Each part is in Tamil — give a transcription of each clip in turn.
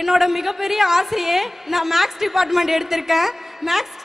என்னோட மிகப்பெரிய ஆசையே நான் மேக்ஸ் டிபார்ட்மெண்ட் எடுத்திருக்கேன். மேக்ஸ்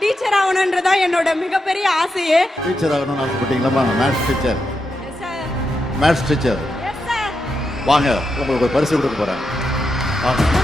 டீச்சர் ஆகணுன்றதா என்னோட மிகப்பெரிய ஆசையே. டீச்சர் ஆகணும்னு ஆசைப்பட்டீங்களா? Maths teacher sir maths teacher வாங்க உங்களுக்கு ஒரு பரிசு கொடுக்க போறேன். வாங்க.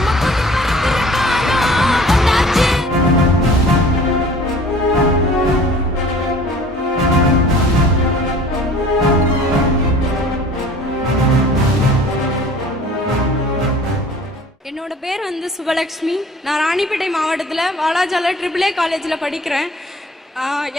என்னோட பேர் வந்து சுபலக்ஷ்மி. நான் ராணிப்பேட்டை மாவட்டத்தில் வாலாஜால ட்ரிபிள் ஏ காலேஜில் படிக்கிறேன்.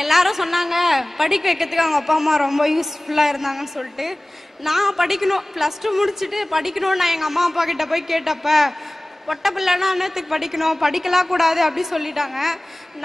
எல்லாரும் சொன்னாங்க படிக்க வைக்கிறதுக்கு அவங்க அப்பா அம்மா ரொம்ப யூஸ்ஃபுல்லாக இருந்தாங்கன்னு சொல்லிட்டு. நான் படிக்கணும் ப்ளஸ் டூ முடிச்சுட்டு படிக்கணும்னு நான் எங்கள் அம்மா அப்பா கிட்ட போய் கேட்டப்ப ஒட்ட பிள்ளைனா என்னத்துக்கு படிக்கணும்? படிக்கலாம் கூடாது அப்படி சொல்லிட்டாங்க.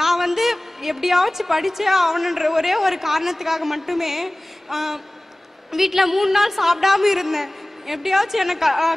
நான் வந்து எப்படியாச்சும் படித்தே ஆகணுன்ற ஒரே ஒரு காரணத்துக்காக மட்டுமே வீட்டில் மூணு நாள் சாப்பிடாம இருந்தேன். எப்படியாச்சும் என்னை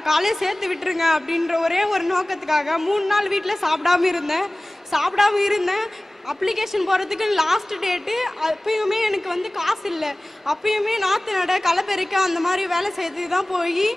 காலையில் சேர்த்து விட்டுருங்க அப்படின்ற ஒரே ஒரு நோக்கத்துக்காக மூணு நாள் வீட்டில் சாப்பிடாம இருந்தேன். சாப்பிடாம இருந்தேன். அப்ளிகேஷன் போகிறதுக்கு லாஸ்ட் டேட்டு அப்பயுமே எனக்கு வந்து காசு இல்லை. அப்பயுமே நாற்று நட களைப்பெருக்க அந்த மாதிரி வேலை செய்து தான் போய்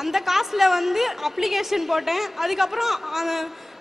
அந்த காசில் வந்து அப்ளிகேஷன் போட்டேன். அதுக்கப்புறம்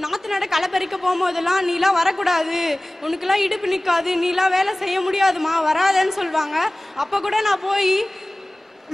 நாற்று நட களைப்பெருக்க போகும்போதெல்லாம் நீலாம் வரக்கூடாது. உனக்கெல்லாம் இடுப்பு நிற்காது நீலாம் வேலை செய்ய முடியாதுமா வராதேன்னு சொல்லுவாங்க. அப்போ கூட நான் போய்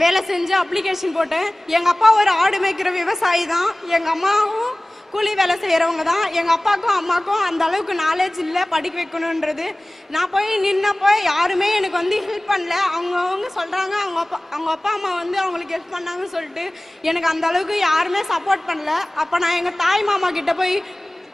வேலை செஞ்சு அப்ளிகேஷன் போட்டேன். எங்கள் அப்பா ஒரு ஆடு மேய்க்கிற விவசாயி தான். எங்கள் அம்மாவும் கூலி வேலை செய்கிறவங்க தான். எங்கள் அப்பாவுக்கும் அம்மாவுக்கும் அந்த அளவுக்கு நாலேஜ் இல்லை படிக்க வைக்கணுன்றது. நான் போய் நின்னப்போ யாருமே எனக்கு வந்து ஹெல்ப் பண்ணல. அவங்கவுங்க சொல்கிறாங்க அவங்க அப்பா அவங்க அப்பா அம்மா வந்து அவங்களுக்கு ஹெல்ப் பண்ணாங்கன்னு சொல்லிட்டு எனக்கு அந்த அளவுக்கு யாருமே சப்போர்ட் பண்ணல. அப்போ நான் எங்கள் தாய் மாமா கிட்டே போய்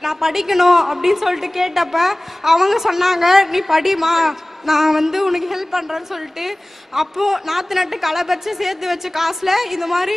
நான் படிக்கணும் அப்படின்னு சொல்லிட்டு கேட்டப்ப அவங்க சொன்னாங்க நீ படிமா நான் வந்து உனக்கு ஹெல்ப் பண்ணுறேன்னு சொல்லிட்டு அப்போது நாற்று நட்டு களை பறித்து சேர்த்து வச்ச காசில் இந்த மாதிரி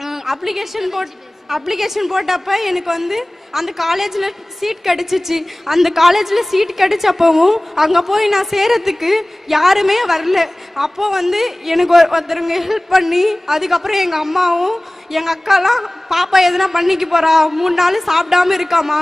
அப்ளிகேஷன் போட் அப்ளிகேஷன் போட்டப்ப எனக்கு வந்து அந்த காலேஜில் சீட் கிடச்சிச்சு. அந்த காலேஜில் சீட் கிடச்சப்பவும் அங்கே போய் நான் சேரத்துக்கு யாருமே வரல. அப்போ வந்து எனக்கு ஒரு- ஒருத்தருங்க ஹெல்ப் பண்ணி அதுக்கப்புறம் எங்கள் அம்மாவும் எங்கள் அக்காலாம் பாப்பா எதுனா பண்ணிக்க போறா? மூணு நாள் சாப்பிடாம இருக்காமா?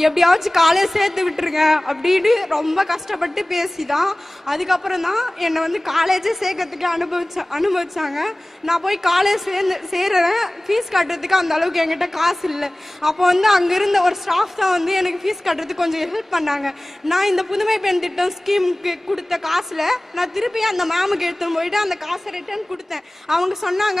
எப்படியாச்சும் காலையில் சேர்த்து விட்டுருங்க அப்படின்னு ரொம்ப கஷ்டப்பட்டு பேசி தான் அதுக்கப்புறம் தான் என்னை வந்து காலேஜே சேர்க்கறதுக்கு அனுபவிச்ச அனுபவிச்சாங்க. நான் போய் காலேஜ் சேர்ந்து சேர்றேன். ஃபீஸ் கட்டுறதுக்கு அந்த அளவுக்கு என்கிட்ட காசு இல்லை. அப்போ வந்து அங்கே இருந்த ஒரு ஸ்டாஃப் தான் வந்து எனக்கு ஃபீஸ் கட்டுறதுக்கு கொஞ்சம் ஹெல்ப் பண்ணாங்க. நான் இந்த புதுமை பெண் திட்டம் ஸ்கீமுக்கு கொடுத்த காசில் நான் திருப்பி அந்த மேமுக்கு எடுத்துன்னு போயிட்டு அந்த காசை ரிட்டர்ன் கொடுத்தேன். அவங்க சொன்னாங்க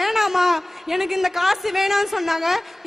வேணாமா எனக்கு இந்த காசு வேணாம்னு சொன்னாங்க.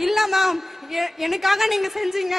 இல்லை மேம் எனக்காக நீங்கள் செஞ்சீங்க.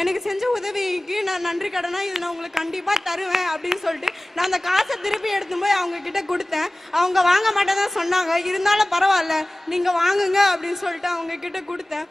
எனக்கு செஞ்ச உதவிக்கு நான் நன்றி கடனா இது நான் உங்களுக்கு கண்டிப்பாக தருவேன் அப்படின்னு சொல்லிட்டு நான் அந்த காசை திருப்பி எடுத்து போய் அவங்க கிட்ட கொடுத்தேன். அவங்க வாங்க மாட்டேன் தான் சொன்னாங்க. இருந்தாலும் பரவாயில்ல நீங்கள் வாங்குங்க அப்படின்னு சொல்லிட்டு அவங்க கிட்ட கொடுத்தேன்.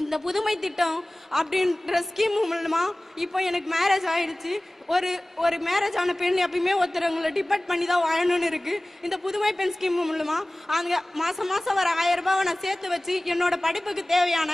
இந்த புதுமை திட்டம் அப்படின்ற ஸ்கீம் மூலமா இப்போ எனக்கு மேரேஜ் ஆயிடுச்சு. ஒரு ஒரு மேரேஜ் ஆன பெண் எப்பயுமே ஒருத்தரவங்களை டிபெண்ட் பண்ணி தான் வாழணும்னு இருக்கு. இந்த புதுமை பெண் ஸ்கீம் மூலமா அங்கே மாசம் மாசம் வர ஆயிரம் ரூபாவை நான் சேர்த்து வச்சு என்னோட படிப்புக்கு தேவையான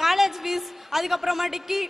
காலேஜ் ஃபீஸ் அதுக்கப்புறமாட்டிக்கு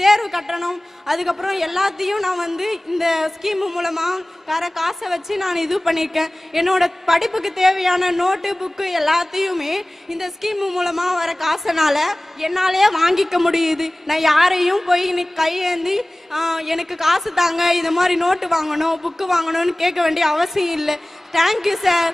தேர்வு கட்டணம். அதுக்கப்புறம் எல்லாத்தையும் நான் வந்து இந்த ஸ்கீம் மூலமாக வர காசை வச்சு நான் இது பண்ணியிருக்கேன் என்னோட படிப்புக்கு தேவையான நோட்டு புக்கு எல்லாத்தையுமே இந்த ஸ்கீம் மூலமாக வர காசுனால என்னாலேயே வாங்கிக்க முடியுது. நான் யாரையும் போய் இன்னைக்கு கையேந்தி எனக்கு காசு தாங்க இது மாதிரி நோட்டு வாங்கணும் புக்கு வாங்கணும்னு கேட்க வேண்டிய அவசியம் இல்லை. Thank you sir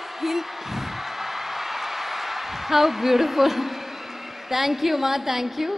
how beautiful தேங்க்யூமா தேங்க்யூ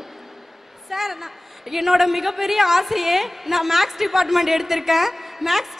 சார் நான் என்னோட மிகப்பெரிய ஆசையே நான் மேக்ஸ் டிபார்ட்மெண்ட் எடுத்திருக்கேன். மேக்ஸ்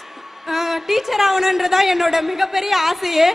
டீச்சர் ஆகணுன்றதா என்னோட மிகப்பெரிய ஆசையே.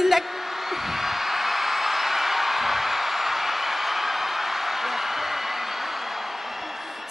இந்த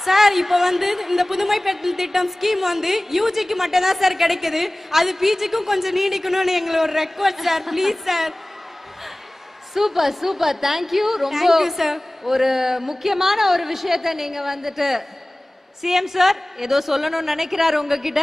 சார் இப்போ வந்து இந்த புதுமை பெண் திட்டம் ஸ்கீம் வந்து யூஜிக்கு மட்டும்தான் சார் கிடைக்குது. அது பிஜிக்கும் கொஞ்சம் நீடிக்கணும்னு எங்களோட request sir. Please sir. Super super. Thank you ரொம்ப Thank you, sir. ஒரு முக்கியமான ஒரு விஷயத்தை நீங்க வந்துட்டு சிஎம் சார் ஏதோ சொல்லணும்னு நினைக்கிறாரு உங்ககிட்ட.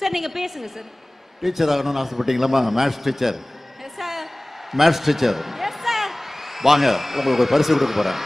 சார் நீங்க பேசுங்க சார் டீச்சர் ஆகணும்னு ஆசைப்பட்டீங்களா maths teacher yes sir maths teacher yes sir வாங்க உங்களுக்கு ஒரு பரிசு கொடுக்க போறேன்.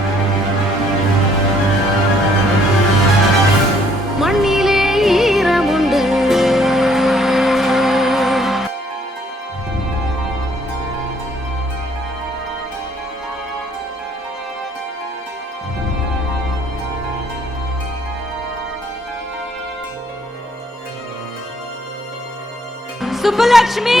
சுப்புலட்சுமி.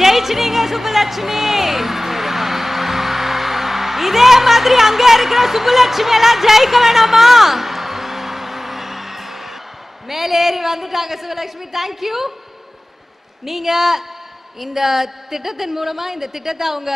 ஜெயிச்சிட்டீங்க சுப்புலட்சுமி. இதே மாதிரி அங்க இருக்கிற சுப்புலட்சுமி எல்லாம் ஜெயிக்க வேணாமா? மேலேறி வந்துட்டாங்க சுப்புலட்சுமி தேங்க்யூ நீங்க இந்த திட்டத்தின் மூலமா இந்த திட்டத்தை அவங்க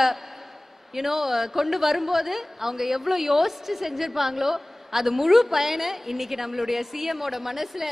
யூனோ கொண்டு வரும்போது அவங்க எவ்வளோ யோசிச்சு செஞ்சிருப்பாங்களோ அது முழு பயனை இன்னைக்கு நம்மளுடைய சிஎம்மோட மனசுல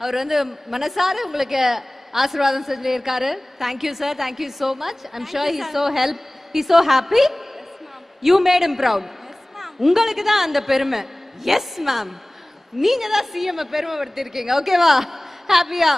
அவர் வந்து மனசார உங்களுக்கு ஆசீர்வாதம் செஞ்சிருக்காரு. Thank you sir thank you so much I'm sure he so help he so happy you made him proud. உங்களுக்கு தான் அந்த பெருமை. எஸ் மேம் நீங்க தான் சிஎம் பெருமைப்படுத்திருக்கீங்க. ஓகேவா ஹாப்பியா